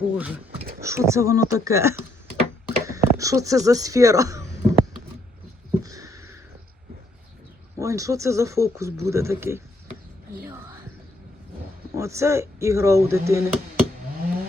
Боже, що це воно таке? Що це за сфера? Ой, що це за фокус буде такий? Оце ігра у дитини.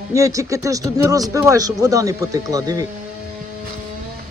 Ні, тільки ти ж тут не розбивай, щоб вода не потекла, диви.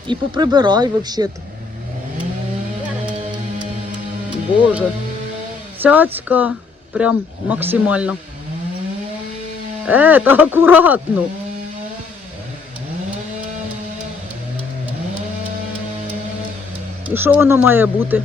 І поприбирай взагалі-то. Боже. Цяцька прям максимально. Е, та акуратно. І що воно має бути?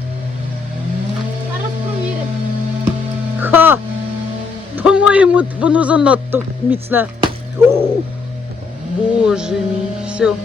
Зараз провіримо. Ха! По-моєму, воно занадто міцне. У! Боже мій, все.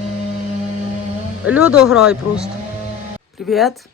Льодо грай просто. Привіт.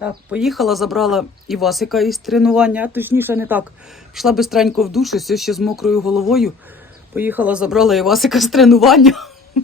Так, поїхала, забрала Івасика із тренування, точніше не так. Пішла бистренько в душ, все ще з мокрою головою. Поїхала, забрала Івасика з тренування.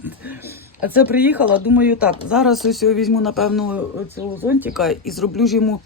А це приїхала, думаю, так, зараз ось візьму, напевно, цього зонтика і зроблю ж йому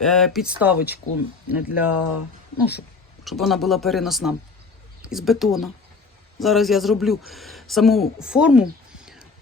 е, підставочку для, ну, щоб, щоб вона була переносна. Із бетона. Зараз я зроблю саму форму,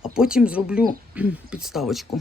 а потім зроблю підставочку.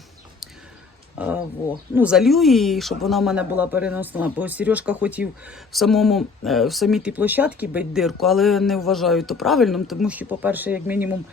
Во. Ну, залью її, щоб вона в мене була переносна. Бо Сережка хотів в самому е, в самій тій площадці бити дирку, але не вважаю то правильним, тому що, по-перше, як мінімум,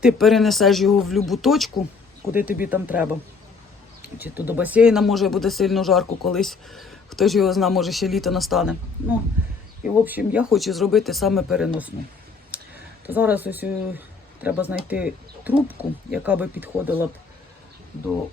ти перенесеш його в будь-яку точку, куди тобі там треба. Чи то до басейна може буде сильно жарко колись. Хто ж його знає, може ще літо настане. Ну, і в общем, я хочу зробити саме переносну. То зараз ось е, треба знайти трубку, яка би підходила б до,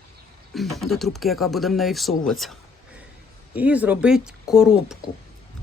до трубки, яка буде в неї всовуватися. І зробити коробку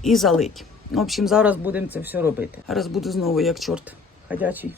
і залить. В общем, зараз будемо це все робити. Зараз буду знову як чорт ходячий.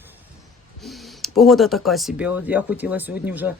Погода така собі. От я хотіла сьогодні вже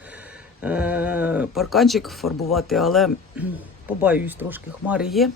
е, парканчик фарбувати, але побаюсь трошки. Хмари є.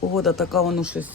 Погода така, воно щось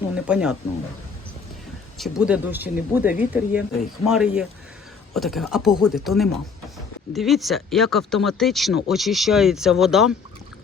ну, непонятно. Чи буде дощ, чи не буде, вітер є, хмари є. Отаке, а погоди то нема. Дивіться, як автоматично очищається вода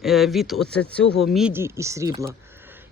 е, від оце цього міді і срібла.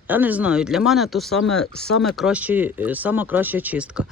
Я не знаю, для мене то саме, саме, краще, е, сама краща чистка.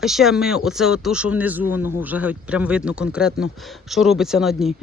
А ще ми, оце ото, що внизу, воно вже геть прям видно конкретно, що робиться на дні.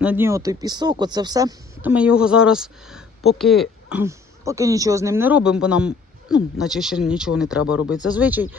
На дні отой пісок, оце все. Та ми його зараз, поки, поки нічого з ним не робимо, бо нам, ну, наче ще нічого не треба робити. Зазвичай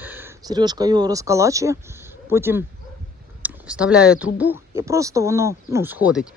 Сережка його розкалачує, потім вставляє трубу і просто воно ну, сходить.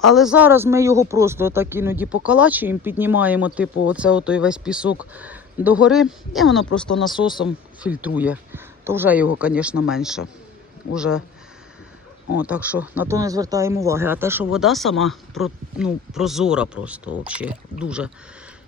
Але зараз ми його просто так іноді покалачуємо, піднімаємо, типу, оце отой весь пісок догори, і воно просто насосом фільтрує. То вже його, звісно, менше. Уже. О, так що на то не звертаємо уваги. А те, що вода сама про, ну, прозора просто взагалі, дуже.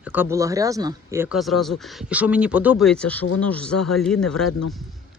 Яка була грязна, і яка зразу. І що мені подобається, що воно ж взагалі не вредно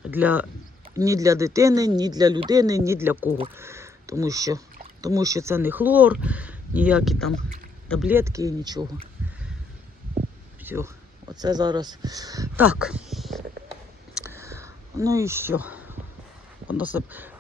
для, ні для дитини, ні для людини, ні для кого. Тому що, тому що це не хлор, ніякі там таблетки і нічого. Все, оце зараз. Так. Ну і що?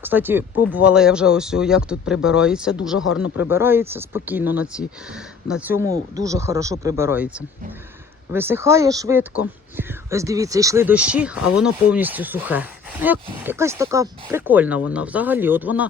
Кстати, пробувала я вже ось як тут прибирається. Дуже гарно прибирається, спокійно на, ці, на цьому дуже хорошо прибирається. Висихає швидко. Ось дивіться, йшли дощі, а воно повністю сухе. Ну, Як, якась така прикольна вона взагалі. От вона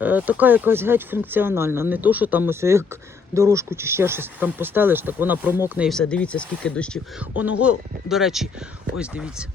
е, така якась геть функціональна. Не то, що там ось як дорожку чи ще щось там постелиш, так вона промокне і все. Дивіться, скільки дощів. Оного, до речі, ось дивіться.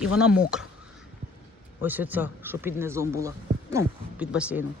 І вона мокра. Ось оця, що під низом була. Ну, під басейном.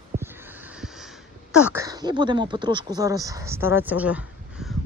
Так, і будемо потрошку зараз старатися вже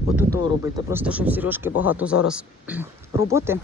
отут робити. Просто що в Сережки багато зараз роботи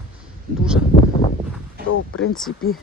дуже. То, в принципі,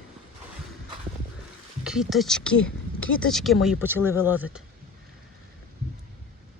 квіточки. Квіточки мої почали вилазити.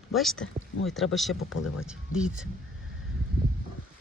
Бачите? Ой, треба ще пополивати. Дивіться.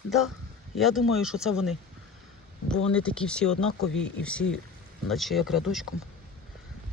Да, я думаю, що це вони. Бо вони такі всі однакові і всі, наче як рядочком.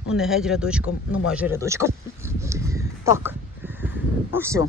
Ну, не геть рядочком, ну майже рядочком. Так. Ну все.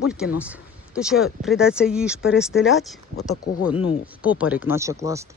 Булькінос. То ще прийдеться її ж перестеляти, отакого, ну, в поперек, наче класти.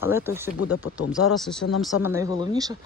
Але то все буде потім. Зараз ось нам саме найголовніше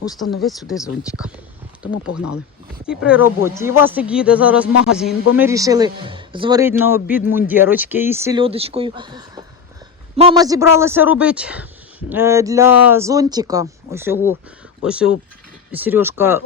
установити сюди зонтика. Тому погнали. І при роботі. І Васик їде зараз в магазин, бо ми вирішили зварити на обід мундірочки із сільодочкою. Мама зібралася робити е, для зонтика. Ось його, ось його Сережка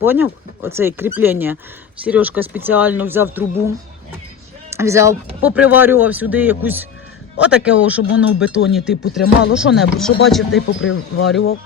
Поняв? Оце кріплення. Сережка спеціально взяв трубу, взяв, поприварював сюди якусь отаке, щоб воно в бетоні типу тримало, що небудь, що бачив, та й поприварював.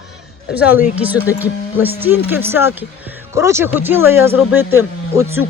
Взяли якісь отакі пластинки всякі. Коротше, хотіла я зробити оцю,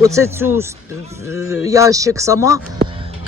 оце цю е, ящик сама.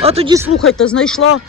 А тоді, слухайте, знайшла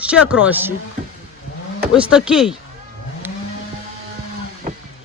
ще кращий. Ось такий.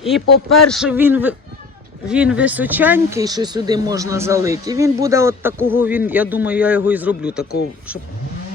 І, по-перше, він він височенький, що сюди можна залити. І він буде от такого, він, я думаю, я його і зроблю такого, щоб.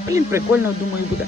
Блін, прикольно, думаю, буде.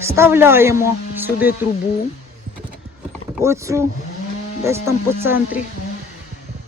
Вставляємо сюди трубу. Оцю, десь там по центрі.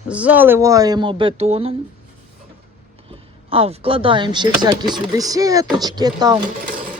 Заливаємо бетоном. А, вкладаємо ще всякі сюди сіточки там,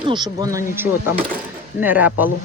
ну, щоб воно нічого там не репало.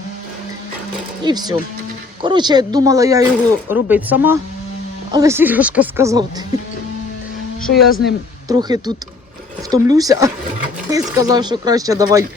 І все. Коротше, думала я його робити сама, але Сережка сказав, що я з ним трохи тут втомлюся і сказав, що краще давай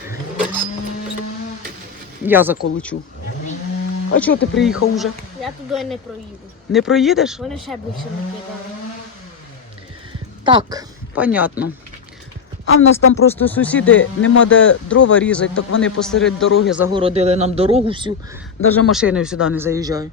я заколочу. А чого ти приїхав уже? Я туди не проїду. Не проїдеш? Вони ще більше накидали. Так, понятно. А в нас там просто сусіди нема де дрова різати, так вони посеред дороги загородили нам дорогу всю, навіть машиною сюди не заїжджаю.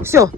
Все.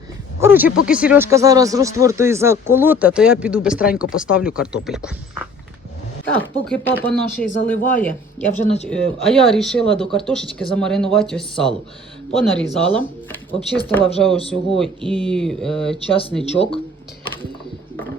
Коротше, поки Сережка зараз розтвор той заколота, то я піду бистренько поставлю картопельку. Так, поки папа наш заливає, я вже е, а я вирішила до картошечки замаринувати ось сало. Понарізала, обчистила вже ось його і е, часничок.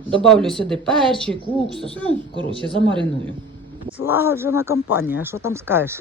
Добавлю сюди перчик, уксус, ну, коротше, замариную. Злагоджена компанія, що там скажеш?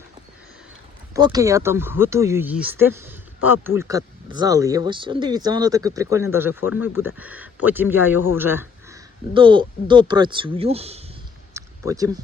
Поки я там готую їсти, папулька залив ось. Дивіться, воно таке прикольне даже формою буде. Потім я його вже до, допрацюю. Потім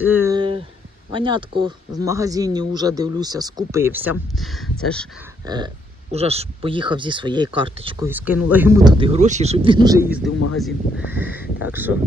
е, Ванятко в магазині вже дивлюся, скупився. Це ж е, уже ж поїхав зі своєю карточкою, скинула йому туди гроші, щоб він вже їздив в магазин. Так що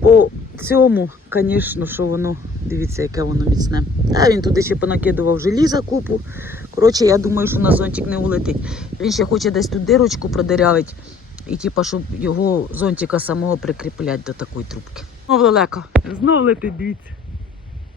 по цьому, звісно, що воно, дивіться, яке воно міцне. Та він туди ще понакидував желіза купу. Коротше, я думаю, що на зонтик не улетить. Він ще хоче десь тут дирочку продирявить. І типа, щоб його зонтика самого прикріплять до такої трубки. Знов лелека. Знов летить, дивіться.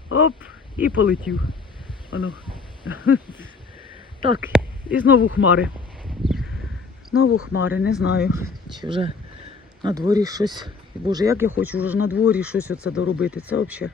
Оп, і полетів. Воно. Так, і знову хмари. Знову хмари, не знаю, чи вже на дворі щось. Боже, як я хочу вже ж на дворі щось оце доробити. Це взагалі.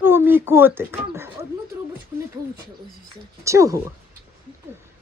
О, мій котик. Мам, одну трубочку не вийшло взяти. Чого?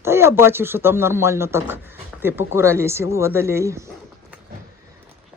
Та я бачу, що там нормально так, типу куралесі водолеї.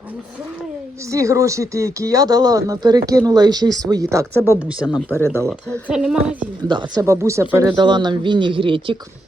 Не знаю. Всі гроші ті, які я дала, перекинула і ще й свої. Так, це бабуся нам передала. Це, це не магазин. Да, це бабуся Це передала нам вінігретик. Ох, і бурячок.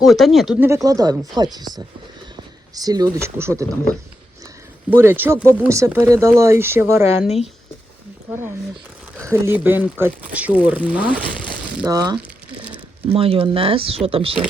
Ой, та ні, тут не викладаємо, в хаті все. Сільодочку, що ти там? Бурячок бабуся передала і ще варений. Варені. Хлібинка чорна. Да. Майонез, що там ще?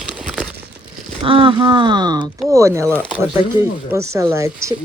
Ага, поняла. Отакий оселедчик.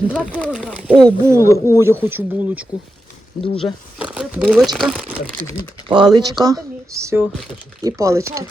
Два кілограми. О, були. О, я хочу булочку. Дуже. Булочка, паличка. Все. І палички.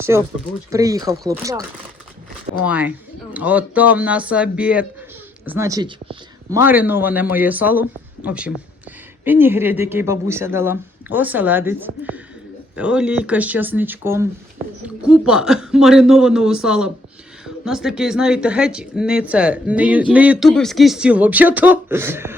Все, приїхав хлопчик. Ой, ото в нас обід. Значить, мариноване моє сало. В общем, вінігрет, який бабуся дала, оселедець, олійка з часничком, купа маринованого сала. У нас такий, знаєте, геть не це, не, не ютубівський стіл, взагалі-то.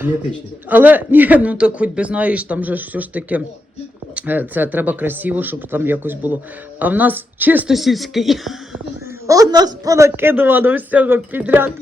Дієтичний. Але ні, ну так хоч би знаєш, там же ж все ж таки. е, Це треба красиво, щоб там якось було. А в нас чисто сільський. У нас понакидувано всього підряд.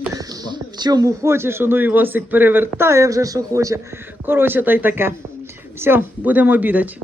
в чому хочеш, воно і Васик перевертає вже, що хоче. Коротше, та й таке. Все, будемо обідати.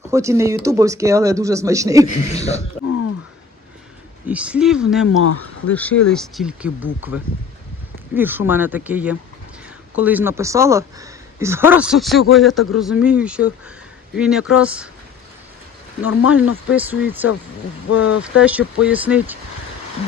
Хоч і не ютубовський, але дуже смачний. І слів нема, лишились тільки букви. Вірш у мене такий є. Колись написала, і зараз усього я так розумію, що він якраз нормально вписується в, в, в те, щоб пояснити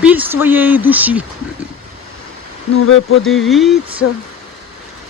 біль своєї душі. Ну ви подивіться,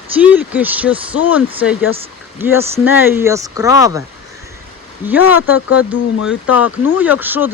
тільки що сонце яс, ясне і яскраве. Я така думаю, так, ну якщо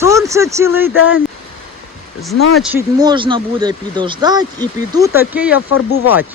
сонце цілий день, значить можна буде підождати і піду таки я фарбувати.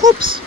Хопс.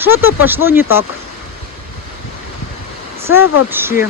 Що-то пішло не так. Це взагалі.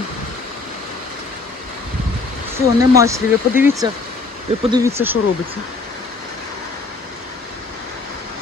Все, нема слів. Подивіться, ви подивіться, що робиться.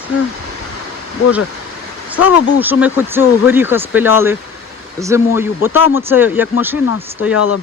Це... Боже, слава Богу, що ми хоч цього горіха спиляли зимою, бо там оце як машина стояла,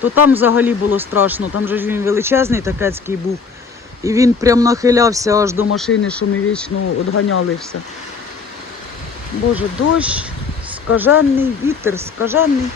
то там взагалі було страшно. Там же ж він величезний такецький був. І він прям нахилявся аж до машини, що ми вічно одганяли все. Боже, дощ, скажений, вітер, скажений.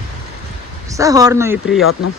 Все гарно і приємно.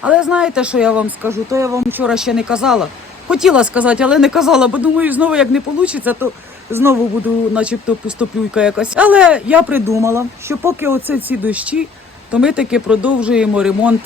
Але знаєте, що я вам скажу? То я вам вчора ще не казала. Хотіла сказати, але не казала, бо думаю, знову як не вийде, то знову буду, начебто, пустоплюйка якась. Але я придумала, що поки оце ці дощі, то ми таки продовжуємо ремонт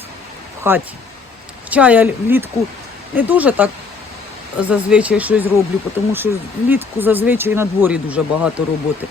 в хаті. Хоча я влітку не дуже так зазвичай щось роблю, тому що влітку зазвичай на дворі дуже багато роботи.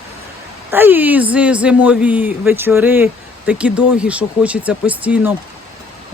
Та і зимові вечори такі довгі, що хочеться постійно,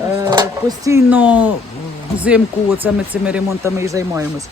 е, постійно взимку оцими цими ремонтами і займаємось.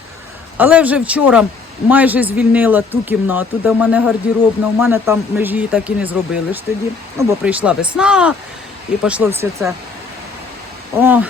Але вже вчора майже звільнила ту кімнату, де в мене гардеробна. У мене там ми ж її так і не зробили ж тоді. Ну, бо прийшла весна і пішло все це. О,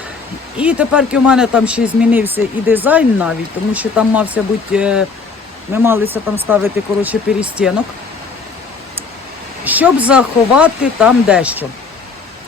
і тепер у мене там ще змінився і дизайн навіть, тому що там мався бути, е, ми малися там ставити коротше, перестінок, щоб заховати там дещо.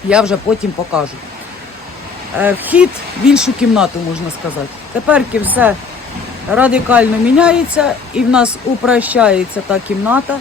Я вже потім покажу. Е, Вхід в іншу кімнату, можна сказати. Тепер все радикально міняється і в нас упрощається та кімната.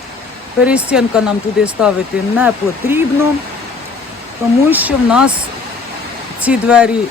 Перестінка нам туди ставити не потрібно, тому що в нас ці двері,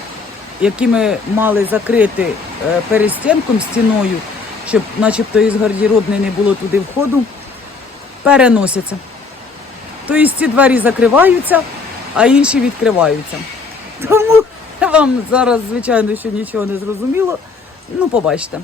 які ми мали закрити е, перестінком стіною, щоб начебто із гардеробної не було туди входу, переносяться. Тобто ці двері закриваються, а інші відкриваються. Тому вам зараз, звичайно, що нічого не зрозуміло. Ну, побачите.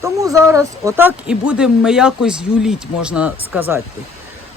Тому зараз отак і будемо ми якось юліть, можна сказати.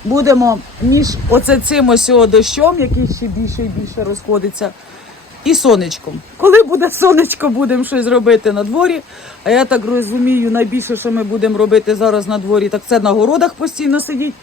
Будемо між оце цим ось дощом, який ще більше і більше розходиться, і сонечком. Коли буде сонечко, будемо щось робити на дворі. А я так розумію, найбільше, що ми будемо робити зараз на дворі, так це на городах постійно сидіть.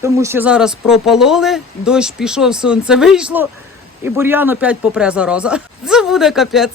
Тому що зараз пропололи, дощ пішов, сонце вийшло, і бур'ян опять попре зараза. Це буде капець.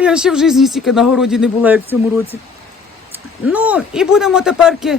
Я ще в житті стільки на городі не була, як в цьому році. Ну, і будемо теперки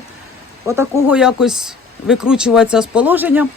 отакого якось викручуватися з положення.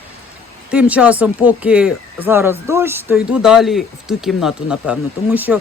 Тим часом, поки зараз дощ, то йду далі в ту кімнату, напевно. Тому що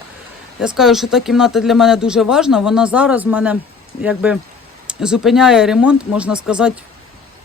я скажу, що та кімната для мене дуже важна. Вона зараз в мене якби зупиняє ремонт, можна сказати,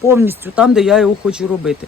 повністю там, де я його хочу робити.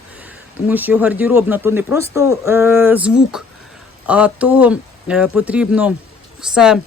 Тому що гардеробна то не просто е, звук, а то е, потрібно все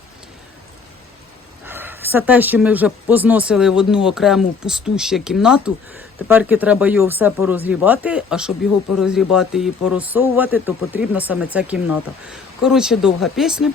все те, що ми вже позносили в одну окрему пусту ще кімнату, тепер треба його все порозгрібати, а щоб його порозгрібати і порозсовувати, то потрібна саме ця кімната. Коротше, довга пісня,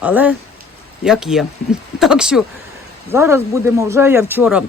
але як є. Так що зараз будемо вже, я вчора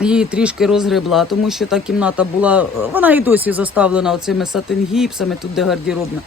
її трішки розгребла, тому що та кімната була, вона і досі заставлена оцими сатингіпсами, тут де гардеробна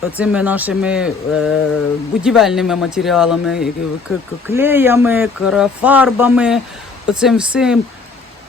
оцими нашими е, будівельними матеріалами, клеями, карафарбами, оцим всім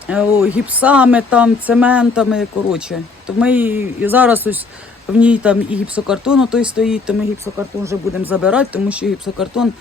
е, о, гіпсами, там, цементами. Коротше. То ми і, і зараз ось в ній там і гіпсокартон той стоїть, то ми гіпсокартон вже будемо забирати, тому що гіпсокартон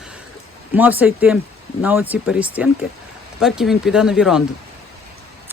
мався йти на оці перестінки. Тепер він піде на віранду.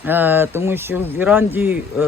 Е, тому що в віранді е,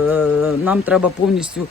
нам треба повністю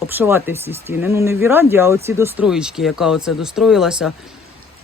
обшивати всі стіни. Ну, не в віранді, а оці достроєчки, яка оце достроїлася,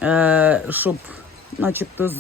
е, щоб, начебто,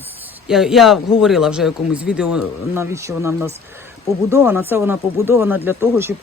я, я говорила вже в якомусь відео, навіщо вона в нас побудована. Це вона побудована для того, щоб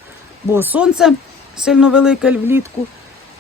бо сонце сильно велике влітку,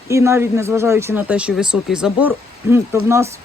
і навіть незважаючи на те, що високий забор, то в нас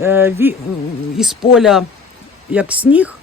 е, ві, із поля як сніг.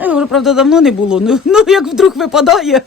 Ну, вже, правда, давно не було. Ну, ну як вдруг випадає.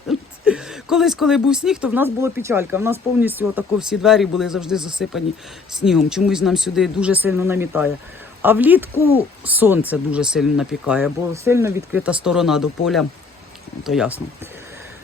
Колись, коли був сніг, то в нас була печалька. В нас повністю отако всі двері були завжди засипані снігом. Чомусь нам сюди дуже сильно намітає. А влітку сонце дуже сильно напікає, бо сильно відкрита сторона до поля, то ясно.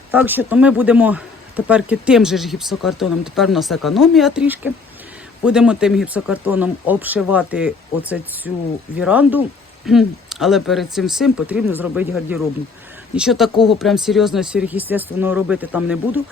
Так що то ми будемо тепер тим же ж гіпсокартоном. Тепер у нас економія трішки. Будемо тим гіпсокартоном обшивати оце цю віранду. Але перед цим всім потрібно зробити гардеробну. Нічого такого прям серйозного, сверхъестественного робити там не буду.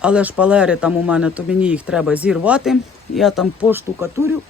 Але шпалери там у мене, то мені їх треба зірвати. Я там поштукатурю.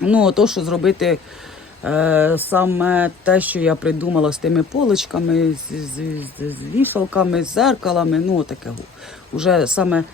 Ну, а то, що зробити е, саме те, що я придумала з тими полочками, з, з, з, з вішалками, з зеркалами, ну, таке. Уже саме,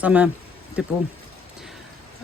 саме, типу,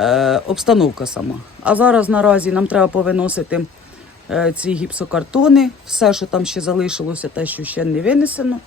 е, обстановка сама. А зараз наразі нам треба повиносити ці гіпсокартони, все, що там ще залишилося, те, що ще не винесено,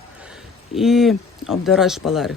і обдирати шпалери.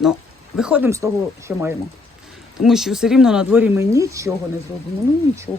Ну, виходимо з того, що маємо. Тому що все рівно на дворі ми нічого не зробимо. Ну нічого.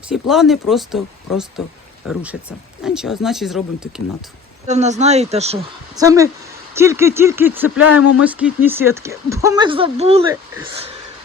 Всі плани просто, просто рушаться. А нічого, значить зробимо ту кімнату. Це в нас знаєте що? Це ми тільки-тільки цепляємо москітні сітки, бо ми забули,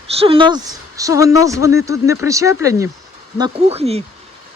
що в нас, що в нас вони тут не прищеплені на кухні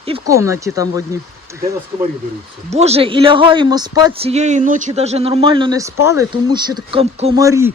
і в кімнаті там в одній. Де нас комарі беруться? Боже, і лягаємо спати цієї ночі навіть нормально не спали, тому що там комарі.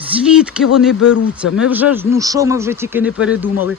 Звідки вони беруться? Ми вже ну що ми вже тільки не передумали.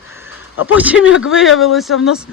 А потім, як виявилося, в нас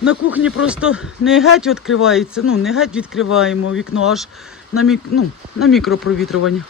на кухні просто не геть відкривається, ну не геть відкриваємо вікно, аж на, мік, ну, на мікропровітрювання.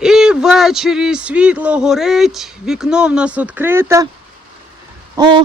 І ввечері світло горить, вікно в нас відкрите. О,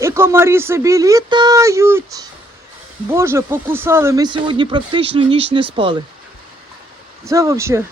і комарі собі літають. Боже, покусали. Ми сьогодні практично ніч не спали. Це взагалі.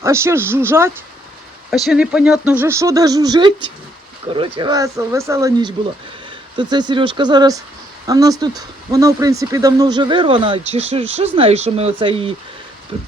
А ще ж жужжать, а ще непонятно вже що де жужить. Коротше, весело, весела ніч була. То це Сережка зараз. А в нас тут вона, в принципі, давно вже вирвана. Чи що, що знаєш, що ми оце її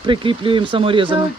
прикріплюємо саморізами?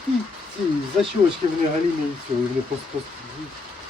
Ці защочки вони галіні і все, і вони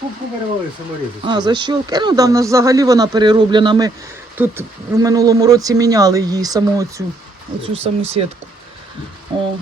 пос, по- саморізи. А, защолки. Ну, да, в нас взагалі вона перероблена. Ми тут в минулому році міняли її саму оцю, оцю саму сітку. О,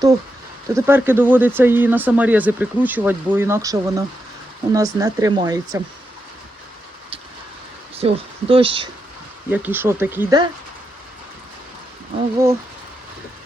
то, то тепер доводиться її на саморези прикручувати, бо інакше вона у нас не тримається. Все, дощ, як ішов, так і йде. А,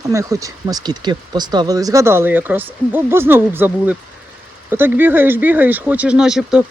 а ми хоч москітки поставили, згадали якраз, бо, бо знову б забули. Отак бігаєш, бігаєш, хочеш начебто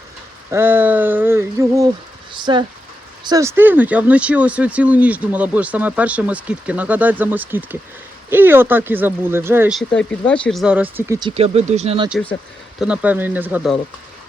е, його все, все встигнуть, а вночі ось цілу ніч думала, бо ж саме перше москітки, нагадати за москітки. І отак і забули. Вже считай під вечір зараз, тільки-тільки аби дощ не почався, то напевно і не згадала.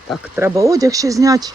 Так, треба одяг ще зняти.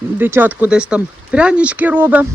Дитятко десь там прянички робить.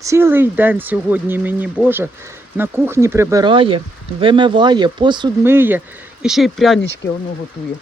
Цілий день сьогодні мені, Боже, на кухні прибирає, вимиває, посуд миє і ще й прянички воно готує.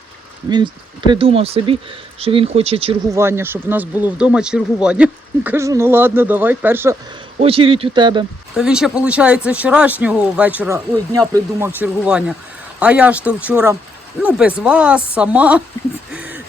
Він придумав собі, що він хоче чергування, щоб в нас було вдома чергування. Кажу, ну ладно, давай, перша очередь у тебе. То він ще, виходить, вчорашнього вечора, ой, дня придумав чергування. А я ж то вчора, ну, без вас, сама.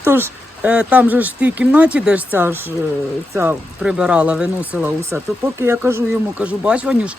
Тож е, там же ж в тій кімнаті, де ж ця ж е, ця прибирала, виносила усе. То поки я кажу йому, кажу, бач, Ванюш,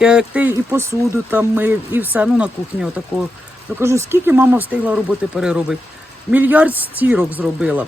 як ти і посуду там мив, і все, ну на кухні отакого. То кажу, скільки мама встигла роботи переробити? Мільярд стірок зробила,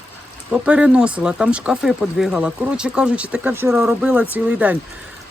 попереносила, там шкафи подвигала. Коротше кажучи, таке вчора робила цілий день.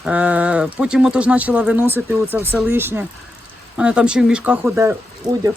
Е, потім отож почала виносити оце все лишнє. У мене там ще в мішках оде одяг.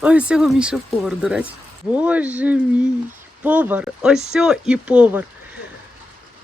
Ось цього мій шеф-повар, до речі. Боже мій, повар, ось і повар.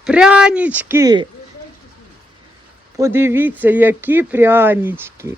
Прянички. Подивіться, які прянички.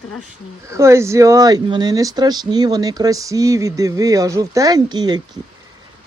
Страшні. Хазяїн, вони не страшні, вони красиві, диви, а жовтенькі які.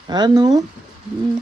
А ну. М.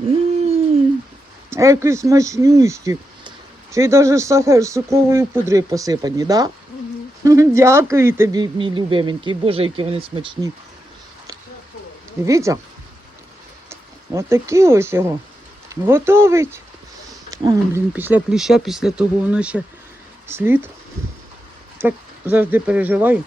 М. А які смачнющі. Ще й навіть сахар з цукровою пудрою посипані, да? Дякую тобі, мій любименький. Боже, які вони смачні. Дивіться. Отакі ось його. Готовить. О, блін, після пліща, після того воно ще слід. Так завжди переживаю.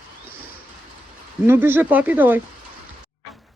Ну, біжи, папі, давай.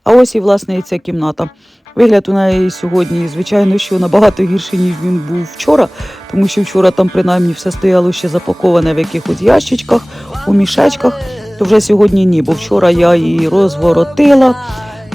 А ось і власне і ця кімната. Вигляд у неї сьогодні, звичайно, що набагато гірший, ніж він був вчора, тому що вчора там принаймні все стояло ще запаковане в якихось ящичках, у мішечках. То вже сьогодні ні, бо вчора я її розворотила,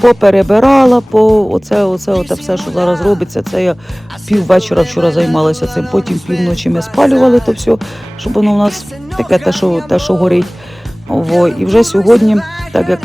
поперебирала, по оце, оце, оте все, що зараз робиться. Це я піввечора вчора займалася цим. Потім півночі ми спалювали то все, щоб воно у нас таке те, що, те, що горить. Во, і вже сьогодні, так як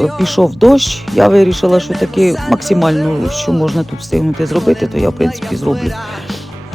е, пішов дощ, я вирішила, що таки максимально, що можна тут встигнути зробити, то я в принципі зроблю.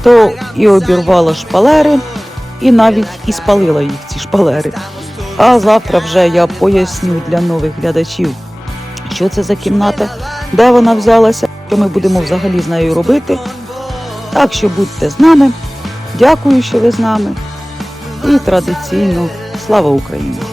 То і обірвала шпалери, і навіть і спалила їх ці шпалери. А завтра вже я поясню для нових глядачів, що це за кімната, де вона взялася, що ми будемо взагалі з нею робити. Так що будьте з нами. Дякую, що ви з нами. І традиційно слава Україні!